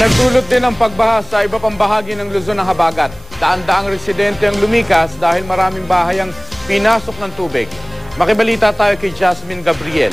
Nagdulot din ang pagbaha sa iba pang bahagi ng Luzon ng Habagat. Daan-daang residente ang lumikas dahil maraming bahay ang pinasok ng tubig. Makibalita tayo kay Jasmine Gabriel.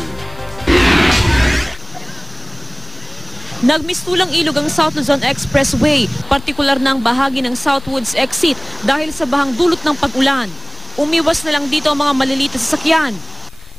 Nagmistulang ilog ang South Luzon Expressway, partikular ang bahagi ng Southwoods exit dahil sa bahang dulot ng pag-ulan. Umiwas na lang dito ang mga maliliit na sasakyan.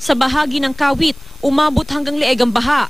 Sa bahagi ng Kawit, umabot hanggang leeg ang baha.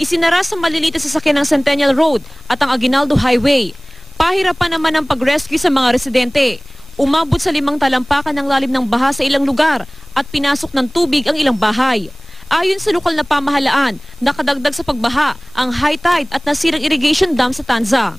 Isinara sa maliliit na sasakyan ng Centennial Road at ang Aguinaldo Highway. Pahirapan naman ang pag-rescue sa mga residente. Umabot sa limang talampakan ng lalim ng baha sa ilang lugar at pinasok ng tubig ang ilang bahay. Ayon sa lokal na pamahalaan, nakadagdag sa pagbaha ang high tide at nasirang irrigation dam sa Tanza.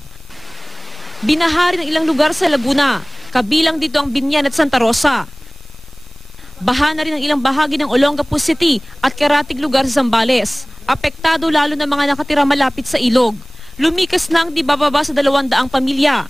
Binahari ng ilang lugar sa Laguna, kabilang dito ang Binyan at Santa Rosa. Baha na rin ang ilang bahagi ng Olongapo City at karatig lugar sa Zambales. Apektado lalo ng mga nakatira malapit sa ilog. Lumikas na ang di bababa sa dalawang daang pamilya.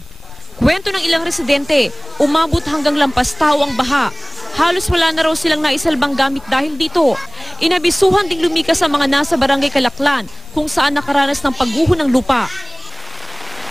Kwento ng ilang residente, umabot hanggang lampas tao ang baha. Halos wala na raw silang naisalbang gamit dahil dito. Inabisuhan ding lumikas ang mga nasa barangay Kalaklan kung saan nakaranas ng pagguho ng lupa.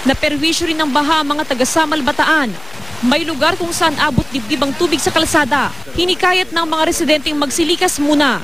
Naperwisyo rin ng baha ang mga taga-Samal Bataan. May lugar kung saan abot dibdib ang tubig sa kalsada. Hinikayat ng mga residenteng magsilikas muna.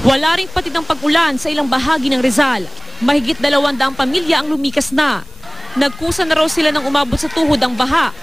Wala ring patid ng pag-ulan sa ilang bahagi ng Rizal. Mahigit dalawang daang pamilya ang lumikas na. Nagkusa na raw sila ng umabot sa tuhod ang baha.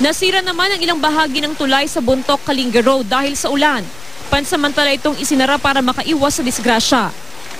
Nasira naman ang ilang bahagi ng tulay sa Buntok Kalinga Road dahil sa ulan. Pansamantala itong isinara para makaiwas sa disgrasya.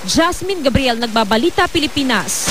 Jasmine Gabriel, Nagbabalita, Pilipinas.